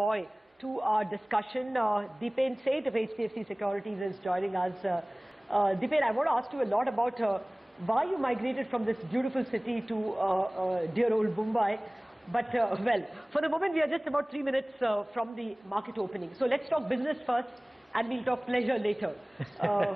Boy, to our discussion. Uh, Dipen Sheth of HDFC Securities is joining us. Uh, uh, Dipen, I want to ask you a lot about uh, why you migrated from this beautiful city to uh, uh, dear old Mumbai. But, uh, well, for the moment, we are just about three minutes uh, from the market opening. So let's talk business first and we'll talk pleasure later. Uh,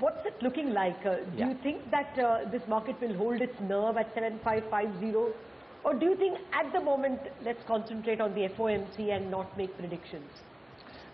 what's it looking like? Uh, do Yeah. you think that uh, this market will hold its nerve at 7550? Or do you think at the moment, let's concentrate on the FOMC and not make predictions?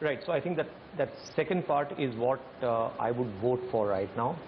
Right. So I think that that second part is what uh, I would vote for right now.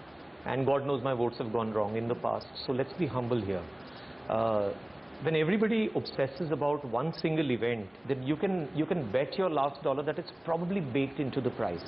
And God knows my votes have gone wrong in the past. So let's be humble here. Uh, when everybody obsesses about one single event, then you can you can bet your last dollar that it's probably baked into the price.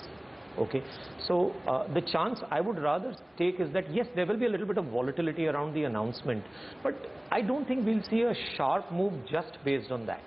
Okay, so uh, the chance I would rather take is that yes, there will be a little bit of volatility around the announcement, but I don't think we'll see a sharp move just based on that.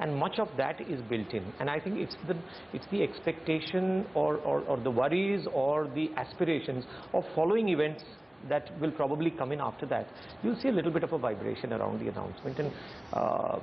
And much of that is built in. And i think it's the it's the expectation or, or, or the worries or the aspirations of following events that will probably come in after that. You'll see a little bit of a vibration around the announcement. And uh,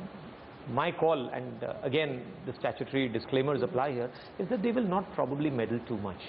my call and uh, again the statutory disclaimers apply here is that they will not probably meddle too much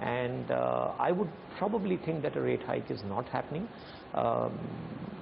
and uh, i would probably think that a rate hike is not happening um,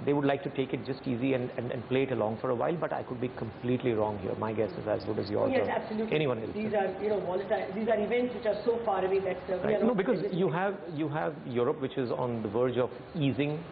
they would like to take it just easy and, and, and play it along for a while, but I could be completely wrong here. My guess is as good as yours yes, absolutely. anyone else. These are, you know, volatile. These are events which are so far away that uh, Right. No, because you have you have Europe, which is on the verge of easing.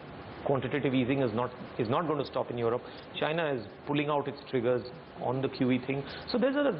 Quantitative easing is not is not going to stop in Europe. China is pulling out its triggers on the QE thing. So there's a,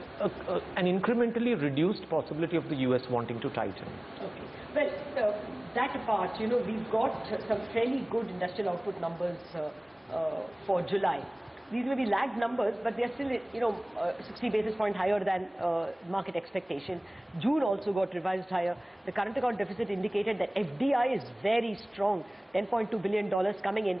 a, a an incrementally reduced possibility of the US wanting to tighten. Okay. Well, uh, that apart, you know, we've got some fairly good industrial output numbers uh, uh, for July. These may be lagged numbers, but they're still, you know, uh, 60 basis point higher than uh, market expectation. June also got revised higher. The current account deficit indicated that FDI is very strong, 10.2 billion dollars coming in.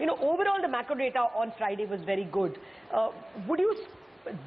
You know, overall the macro data on Friday was very good. Uh, would you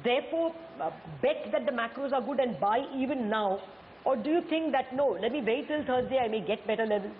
therefore uh, bet that the macros are good and buy even now or do you think that no, let me wait till Thursday, I may get better levels?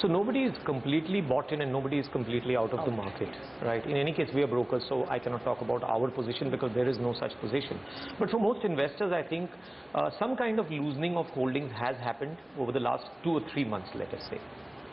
So nobody is completely bought in and nobody is completely out of the market, right? In any case, we are brokers, so I cannot talk about our position because there is no such position. But for most investors, I think uh, some kind of loosening of holdings has happened over the last two or three months, let us say,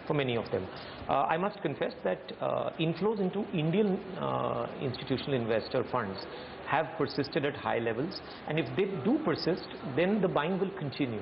for many of them. Uh, I must confess that uh, inflows into Indian uh, institutional investor funds have persisted at high levels, and if they do persist, then the buying will continue.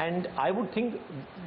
And I would think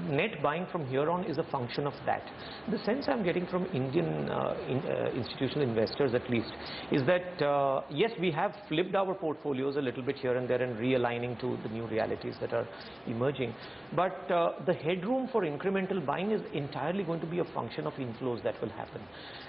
net buying from here on is a function of that. The sense I'm getting from Indian uh, in, uh, institutional investors at least is that uh, yes, we have flipped our portfolios a little bit here and there and realigning to the new realities that are emerging. But uh, the headroom for incremental buying is entirely going to be a function of inflows that will happen.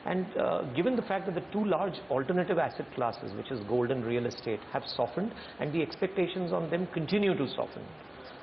And uh, given the fact that the two large alternative asset classes, which is gold and real estate, have softened and the expectations on them continue to soften.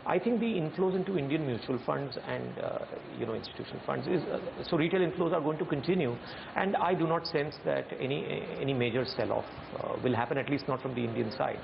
I think the inflows into Indian mutual funds and uh, you know institutional funds is uh, so retail inflows are going to continue, and I do not sense that any any major sell-off uh, will happen, at least not from the Indian side.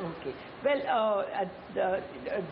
Okay. Well, uh, uh, uh,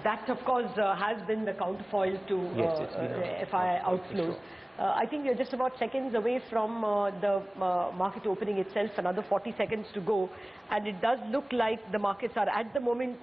that of course uh, has been the counterfoil to Yes, uh, a- uh, FI outflows. Uh, I think are just about seconds away from uh, the uh, market opening itself, another 40 seconds to go. And it does look like the markets are at the moment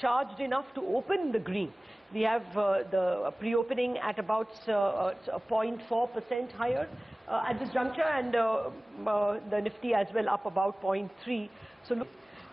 charged enough to open the green. We have uh, the pre-opening at about uh, uh, 0.4% higher uh, at this juncture and uh, uh, the Nifty as well up about 0.3. So look,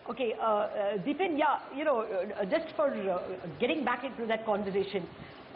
Okay, uh, uh, Dipen, yeah, you know, uh, just for uh, getting back into that conversation,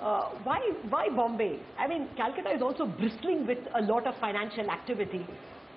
uh, why, why Bombay? I mean, Calcutta is also bristling with a lot of financial activity.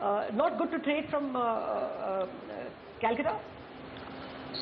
Uh, not good to trade from uh, uh, uh, Calcutta?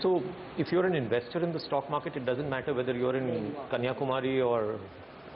So if you're an investor in the stock market, it doesn't matter whether you're in Kanyakumari or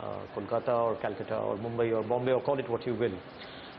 uh, Kolkata or Calcutta or Mumbai or Bombay or call it what you will.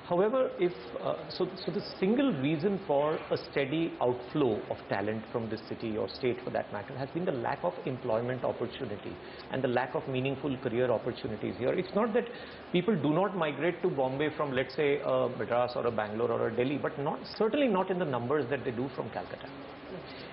However, if uh, so, so the single reason for a steady outflow of talent from this city or state for that matter has been the lack of employment opportunity and the lack of meaningful career opportunities here. It's not that people do not migrate to Bombay from let's say a Madras or a Bangalore or a Delhi, but not certainly not in the numbers that they do from Calcutta.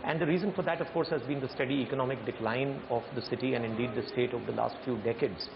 And the reason for that, of course, has been the steady economic decline of the city and indeed the state over the last few decades.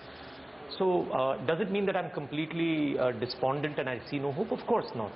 So, uh, does it mean that I'm completely uh, despondent and I see no hope? Of course not.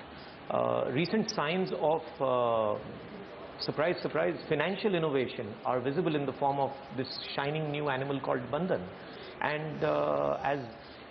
Uh, recent signs of uh, surprise, surprise, financial innovation are visible in the form of this shining new animal called Bandhan. And uh, as,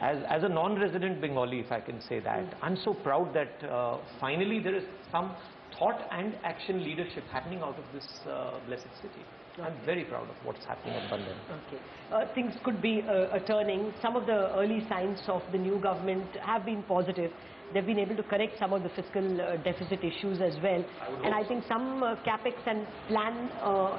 as, as a non-resident Bengali, if I can say that, I'm so proud that uh, finally there is some thought and action leadership happening out of this uh, blessed city. I'm very proud of what's happening at Bandhan. Okay. Uh, things could be uh, a turning. Some of the early signs of the new government have been positive. They've been able to correct some of the fiscal uh, deficit issues as well. and I think some uh, capex and plan uh,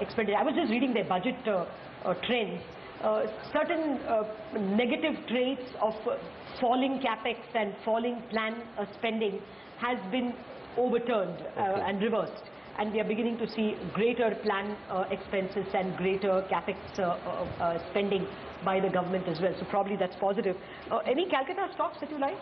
expenditure. I was just reading their budget trends. Uh, certain uh, negative traits of uh, falling capex and falling plan uh, spending has been overturned uh, Okay. and reversed and we are beginning to see greater plan uh, expenses and greater capex uh, uh, uh, spending by the government as well. So probably that's positive. Uh, any Calcutta stocks that you like?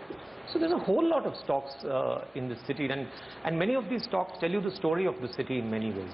So there's a whole lot of stocks uh, in the city and, and many of these stocks tell you the story of the city in many ways.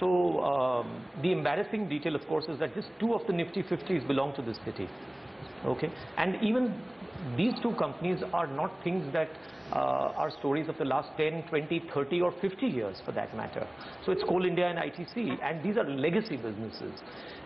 So um, the embarrassing detail of course is that just two of the Nifty 50s belong to this city. Okay, and even these two companies are not things that are stories of the last 10, 20, 30 or 50 years for that matter. So it's Coal India and ITC and these are legacy businesses.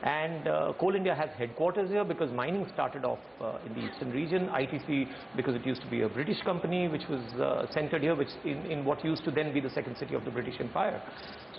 And uh, Coal India has headquarters here because mining started off uh, in the eastern region. ITC because it used to be a British company which was uh, centered here which in, in what used to then be the second city of the British Empire.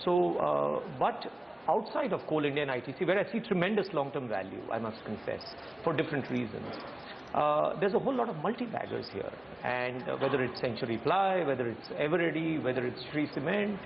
So, uh, but outside of Coal India and ITC, where I see tremendous long-term value, I must confess, for different reasons. Uh, there's a whole lot of multi-baggers here, and uh, whether it's Century Ply, whether it's Eveready, whether it's Shree Cement,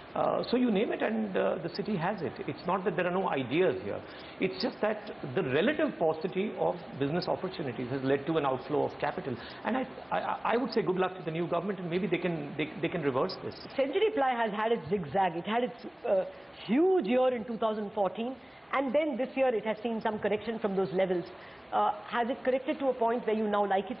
uh, so you name it and uh, the city has it. It's not that there are no ideas here. It's just that the relative paucity of business opportunities has led to an outflow of capital. And I, I, I would say good luck to the new government and maybe they can, they, they can reverse this. Century Ply has had its zigzag. It had its uh, huge year in 2014 and then this year it has seen some correction from those levels. Uh, has it corrected to a point where you now like it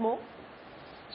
more?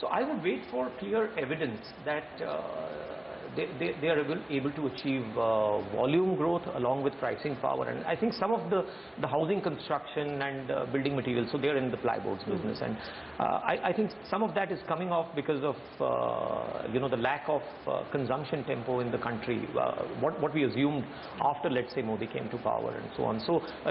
So I would wait for clear evidence that uh, they, are able, to achieve uh, volume growth along with pricing power. And I think some of the, the housing construction and uh, building materials, so they're in the plyboards business. And uh, I, I think some of that is coming off because of, uh, you know, the lack of uh, consumption tempo in the country, uh, what, what we assumed after, let's say, Modi came to power and so on. So a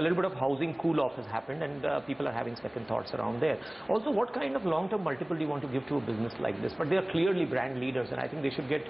little bit of housing cool-off has happened and uh, people are having second thoughts around there. Also, what kind of long-term multiple do you want to give to a business like this? But they are clearly brand leaders and I think they should get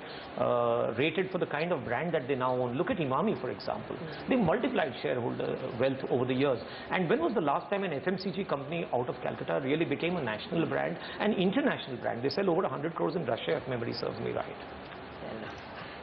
uh, rated for the kind of brand that they now own. Look at Emami, for example. They multiplied shareholder wealth over the years. And when was the last time an FMCG company out of Calcutta really became a national brand, an international brand? They sell over 100 crores in Russia, if memory serves me right.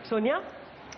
Sonia?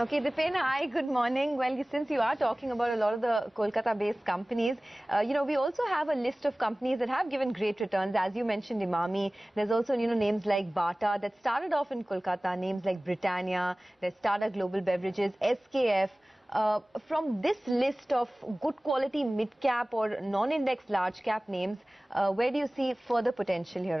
Okay, Dipena, hi, good morning. Well, since you are talking about a lot of the Kolkata-based companies, uh, you know, we also have a list of companies that have given great returns. As you mentioned, Emami. There's also, you know, names like Bata that started off in Kolkata, names like Britannia, there's Tata Global Beverages, SKF. Uh, from this list of good quality mid-cap or non-index large-cap names, uh, where do you see further potential here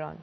on?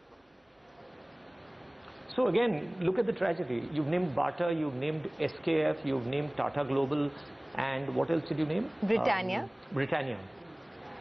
So again, look at the tragedy. You've named Bata, you've named SKF, you've named Tata Global, and what else did you name? Britannia. Um, Britannia.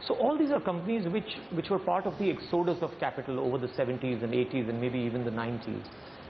So all these are companies which, which were part of the exodus of capital over the 70s and 80s and maybe even the 90s.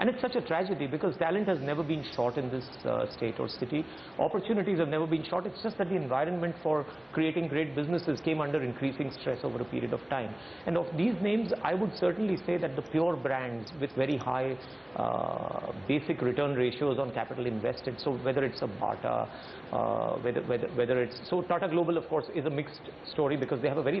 And it's such a tragedy because talent has never been short in this uh, state or city. Opportunities have never been short. It's just that the environment for creating great businesses came under increasing stress over a period of time. And of these names, I would certainly say that the pure brands with very high uh, basic return ratios on capital invested, so whether it's a Bata, uh, whether, whether, whether it's, so Tata Global of course is a mixed story because they have a very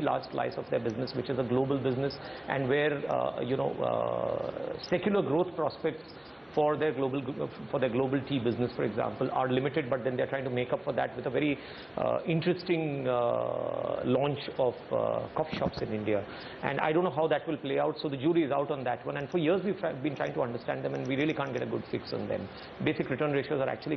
large slice of their business which is a global business and where, uh, you know, uh, secular growth prospects benefits for their global for their global tea business, for example, are limited, but then they're trying to make up for that with a very uh, interesting uh, launch of uh, coffee shops in India. And I don't know how that will play out, so the jury is out on that one. And for years we've been trying to understand them, and we really can't get a good fix on them. Basic return ratios are actually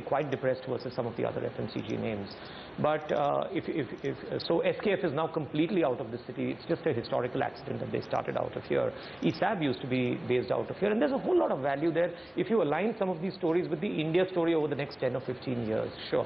quite depressed versus some of the other FMCG names. But uh, if, if, if so, SKF is now completely out of the city. It's just a historical accident that they started out of here. ESAB used to be based out of here, and there's a whole lot of value there if you align some of these stories with the India story over the next 10 or 15 years. Sure.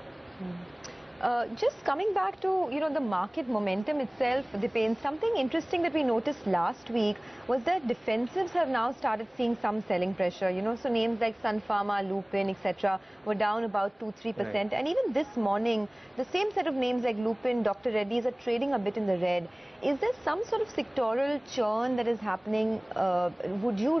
Hmm. Uh, just coming back to, you know, the market momentum itself, Dipen, something interesting that we noticed last week was that defensives have now started seeing some selling pressure, you know, so names like Sun Pharma, Lupin, etc. were down about 2-3%. Right. And even this morning, the same set of names like Lupin, Dr. Reddy's are trading a bit in the red. Is there some sort of sectoral churn that is happening? Uh, would you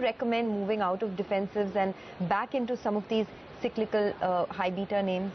recommend moving out of defensives and back into some of these cyclical uh, high beta names?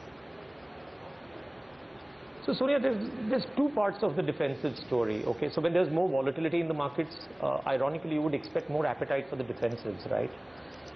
So Sonia, there's, there's two parts of the defensive story, okay? So when there's more volatility in the markets, uh, ironically, you would expect more appetite for the defensives, right?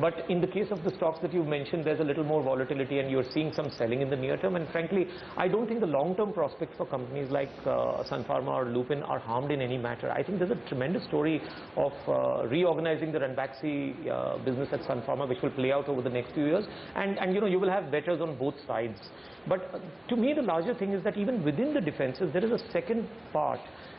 But in the case of the stocks that you've mentioned, there's a little more volatility and you're seeing some selling in the near term. And frankly, I don't think the long-term prospects for companies like uh, Sun Pharma or Lupin are harmed in any matter. I think there's a tremendous story of uh, reorganizing the Ranbaxy uh, business at Sun Pharma, which will play out over the next few years. And, and you know, you will have betters on both sides. But uh, to me, the larger thing is that even within the defenses, there is a second part,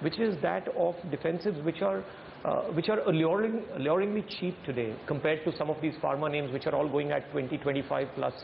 which is that of defensives which are uh, which are alluring, alluringly cheap today compared to some of these pharma names which are all going at 20, 25 plus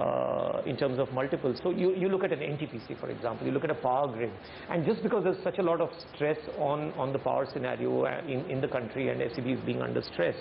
uh, in terms of multiples. So you, you look at an NTPC, for example, you look at a power grid, and just because there's such a lot of stress on, on the power scenario uh, in, in the country and SEB is being under stress,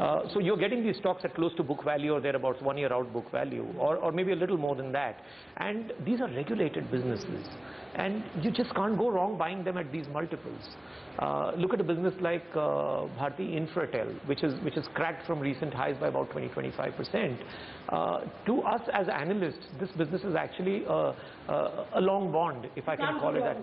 uh, so you're getting these stocks at close to book value or thereabouts, one year out book value, or, or maybe a little more than that. And these are regulated businesses, and you just can't go wrong buying them at these multiples. Uh, look at a business like uh, Bharti Infratel, which is which has cracked from recent highs by about 20-25 percent. Uh, to us as analysts, this business is actually a, a, a long bond, if I can call it that.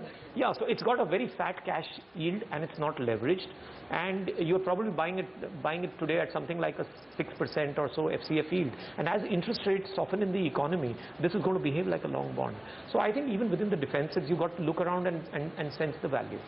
Yeah, so it's got a very fat cash yield and it's not leveraged. And you're probably buying it buying it today at something like a 6% or so FCF yield. And as interest rates soften in the economy, this is going to behave like a long bond. So I think even within the defensives, you've got to look around and, and, and sense the value.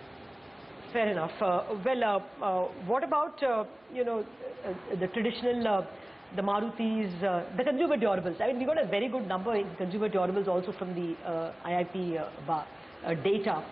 Fair enough. Uh, well, uh, uh, what about, uh, you know, uh, the traditional, uh, the Marutis, uh, the consumer durables? I mean, we got a very good number in consumer durables also from the uh, IIP uh, bar, uh, data.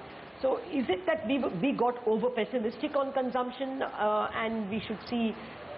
So is it that we, we got over pessimistic on consumption uh, and we should see,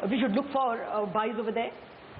we should look for buys over there?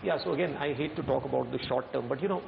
Yeah, so again, I hate to talk about the short term, but you know,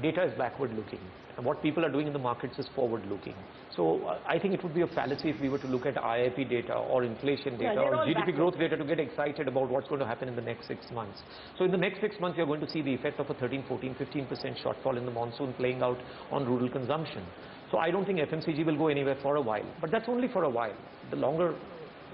data is backward looking. And what people are doing in the markets is forward looking. So I think it would be a fallacy if we were to look at IIP data or inflation data they're or GDP growth data to get excited about what's going to happen in the next six months. So in the next six months, you're going to see the effect of a 13, 14, 15% shortfall in the monsoon playing out on rural consumption. So I don't think FMCG will go anywhere for a while, but that's only for a while. The longer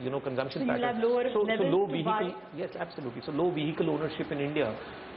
you know, consumption So you'll have lower so, so low vehicle, yes, absolutely. So low vehicle ownership in India,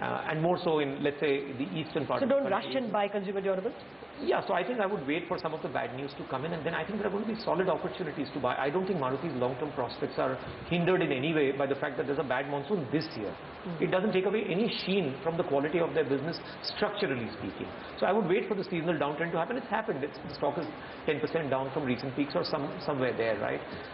uh, and more so in, let's say, the eastern part So of the don't rush and buy consumer durables? Yeah, so I think I would wait for some of the bad news to come in, and then I think there are going to be solid opportunities to buy. I don't think Maruti's long-term prospects are hindered in any way by the fact that there's a bad monsoon this year. It doesn't take away any sheen from the quality of their business, structurally speaking. So I would wait for the seasonal downtrend to happen. It's happened. It's, the stock is 10% down from recent peaks or some somewhere there, right?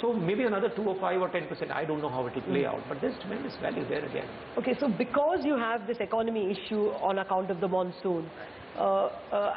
So maybe another 2 or 5 or 10%. I don't know how it will play out, but there's tremendous value there again. Okay, so because you have this economy issue on account of the monsoon, uh, uh,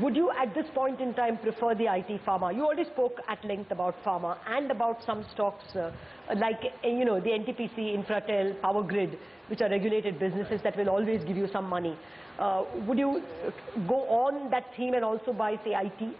would you at this point in time prefer the IT pharma? You already spoke at length about pharma and about some stocks uh, like, uh, you know, the NTPC, Infratel, Power Grid, which are regulated businesses that will always give you some money. Uh, would you uh, go on that theme and also buy, say, IT?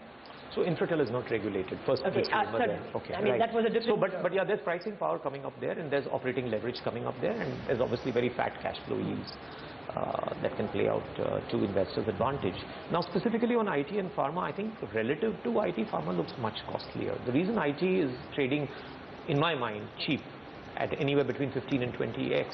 So Infratel is not regulated. First Okay, uh, disclaimer sorry. there. Okay, I mean, right. that was a So, but, but yeah, there's pricing power coming up there, and there's operating leverage coming up there, and there's obviously very fat cash flow yields uh, that can play out uh, to investors' advantage. Now, specifically on IT and pharma, I think relative to IT, pharma looks much costlier. The reason IT is trading, in my mind, cheap at anywhere between 15 and 20x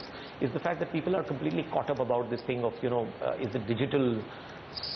is the fact that people are completely caught up about this thing of, you know, uh, is the digital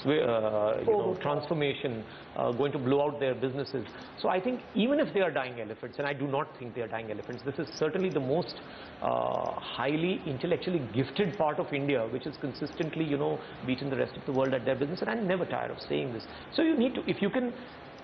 uh, you know, Oh. transformation uh, going to blow out their businesses. So I think even if they are dying elephants, and I do not think they are dying elephants, this is certainly the most uh, highly intellectually gifted part of India, which is consistently, you know, beaten the rest of the world at their business. And I'm never tired of saying this. So you need to, if you can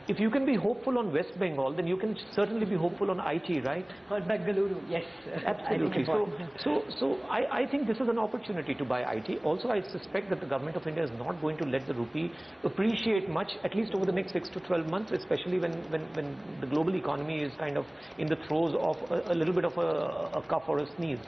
if you can be hopeful on West Bengal, then you can certainly be hopeful on IT, right? Or Bengaluru, yes. Absolutely. So, so, so I, I think this is an opportunity to buy IT. Also, I suspect that the government of India is not going to let the rupee appreciate much, at least over the next six to 12 months, especially when, when, when the global economy is kind of in the throes of a, a little bit of a, a cough or a sneeze.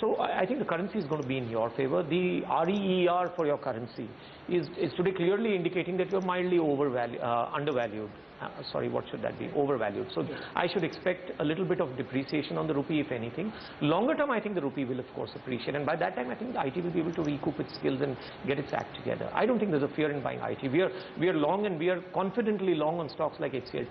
So I, I think the currency is going to be in your favor. The REER for your currency is, is today clearly indicating that you're mildly overvalued, uh, undervalued. Uh, sorry, what should that be? Overvalued. So I should expect a little bit of depreciation on the rupee, if anything. Longer term, I think the rupee will, of course, appreciate. And by that time, I think the IT will be able to recoup its skills and get its act together. I don't think there's a fear in buying IT. We are, we are long and we are confidently long on stocks like HCL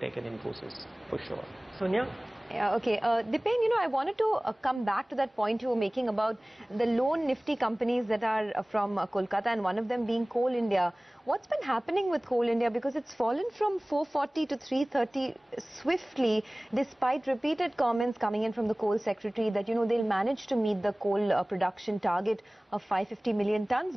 Tech and Infosys, for sure. Sonia? Yeah, okay. Uh, Dipen, you know, I wanted to uh, come back to that point you were making about the lone nifty companies that are uh, from uh, Kolkata and one of them being Coal India. What's been happening with Coal India? Because it's fallen from 440 to 330 swiftly despite repeated comments coming in from the coal secretary that, you know, they'll manage to meet the coal uh, production target of 550 million tons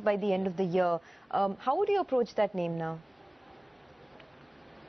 by the end of the year. Um, how would you approach that name now?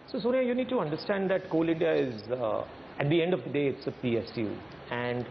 So Sonia, you need to understand that Coal India is, uh, at the end of the day, it's a PSU. And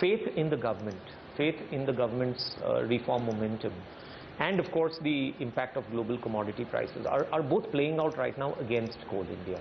faith in the government, faith in the government's uh, reform momentum, and of course the impact of global commodity prices are, are both playing out right now against Coal India.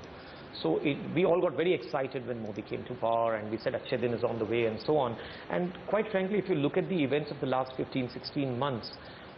So it, we all got very excited when Modi came to power and we said Din is on the way and so on. And quite frankly, if you look at the events of the last 15, 16 months,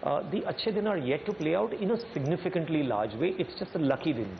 uh, the Din are yet to play out in a significantly large way. It's just a lucky din.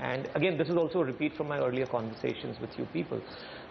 And again, this is also a repeat from my earlier conversations with you people,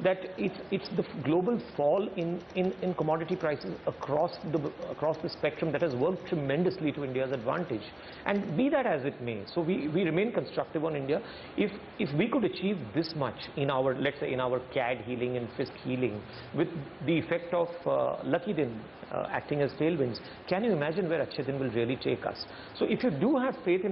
that it's, it's the global fall in, in, in commodity prices across the, across the spectrum that has worked tremendously to India's advantage. And be that as it may, so we, we remain constructive on India. If, if we could achieve this much in our, let's say, in our CAD healing and FISC healing, with the effect of uh, Lucky Din uh, acting as tailwinds, can you imagine where Din will really take us? So if you do have faith in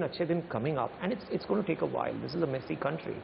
Din coming up, and it's, it's going to take a while, this is a messy country.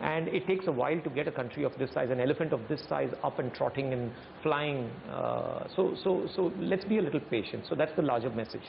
And it takes a while to get a country of this size, an elephant of this size, up and trotting and flying. Uh, so, so, so let's be a little patient. So that's the larger message.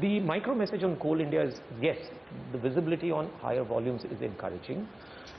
The micro message on Coal India is, yes, the visibility on higher volumes is encouraging.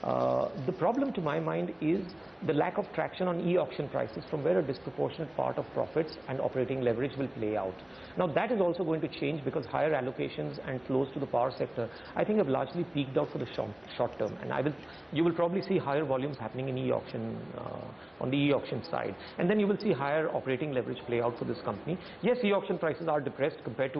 Uh, the problem to my mind is the lack of traction on e-auction prices from where a disproportionate part of profits and operating leverage will play out. Now that is also going to change because higher allocations and flows to the power sector I think have largely peaked out for the short, term and I will, you will probably see higher volumes happening in e-auction uh, on the e-auction side and then you will see higher operating leverage play out for this company. Yes e-auction prices are depressed compared to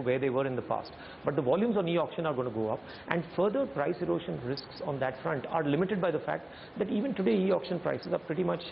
where they were in the past but the volumes on e-auction are going to go up and further price erosion risks on that front are limited by the fact that even today e-auction prices are pretty much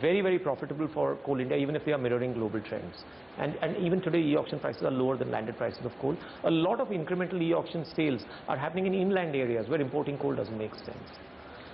very, very profitable for Coal India, even if they are mirroring global trends. And, and even today, e-auction prices are lower than landed prices of coal. A lot of incremental e-auction sales are happening in inland areas where importing coal doesn't make sense.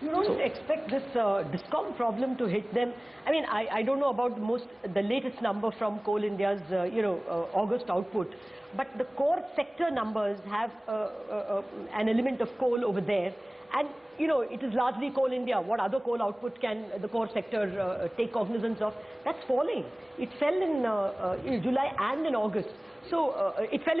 You don't So- expect this uh, discount problem to hit them. I mean, I, I don't know about the most the latest number from Coal India's uh, you know uh, August output, but the core sector numbers have uh, uh, uh, an element of coal over there, and you know it is largely Coal India. What other coal output can the core sector uh, take cognizance of? That's falling. It fell in, uh, uh, in July and in August. So uh, it fell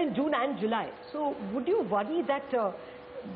in June and July. So would you worry that? Uh,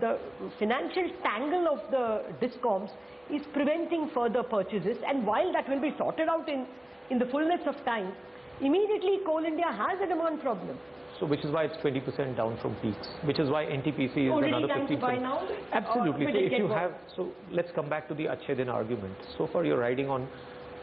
the financial tangle of the discoms is preventing further purchases and while that will be sorted out in, in the fullness of time, immediately Coal India has a demand problem. So which is why it's 20% down from peaks, which is why NTPC is Already another 50%. now? Absolutely. So if you worse? have, so let's come back to the Achay Din argument. So far you're riding on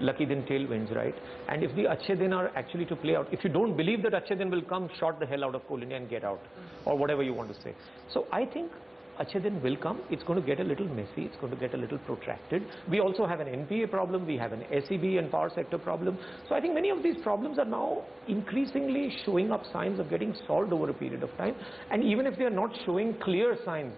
lucky din tailwinds, right? And if the Achay Din are actually to play out, if you don't believe that Achay Din will come, short the hell out of Coal India and get out, or whatever you want to say. So I think Achay Din will come. It's going to get a little messy. It's going to get a little protracted. We also have an NPA problem. We have an SEB and power sector problem. So I think many of these problems are now increasingly showing up signs of getting solved over a period of time. And even if they are not showing clear signs,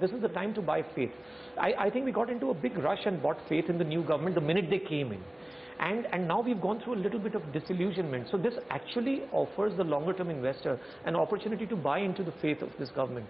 this is the time to buy faith. I, I think we got into a big rush and bought faith in the new government the minute they came in. And, and now we've gone through a little bit of disillusionment. So this actually offers the longer term investor an opportunity to buy into the faith of this government.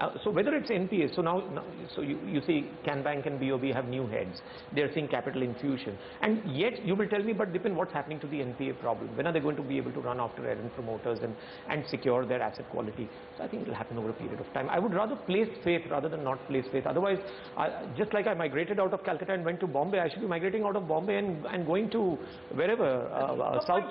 Uh, so whether it's NPA, so now, now so you, you see CanBank and BOB have new heads. They're seeing capital infusion. And yet you will tell me, but Dipen, what's happening to the NPA problem? When are they going to be able to run after errant promoters and, and secure their asset quality? So I think it will happen over a period of time. I would rather place faith rather than not place faith. Otherwise, I, just like I migrated out of Calcutta and went to Bombay, I should be migrating out of Bombay and, and going to wherever, uh, uh, South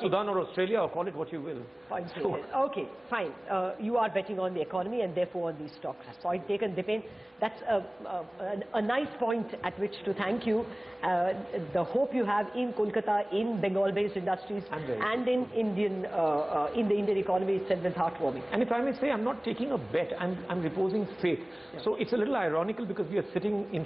Sudan or Australia or call it what you will. Point So- Okay, fine. Uh, you are betting on the economy and therefore on these stocks. Point taken, Dipen. That's a, a, a, nice point at which to thank you. Uh, the hope you have in Kolkata, in Bengal-based industries, and in Indian, uh, uh, in the Indian economy itself is heartwarming. And if I may say, I'm not taking a bet, I'm, I'm reposing faith. So it's a little ironical because we are sitting in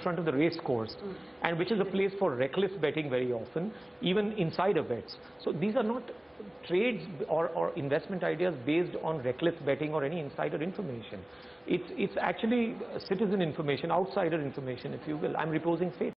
front of the race course, and which is a place for reckless betting very often, even insider bets. So these are not trades or, or investment ideas based on reckless betting or any insider information. It's, it's actually citizen information, outsider information, if you will. I'm reposing faith.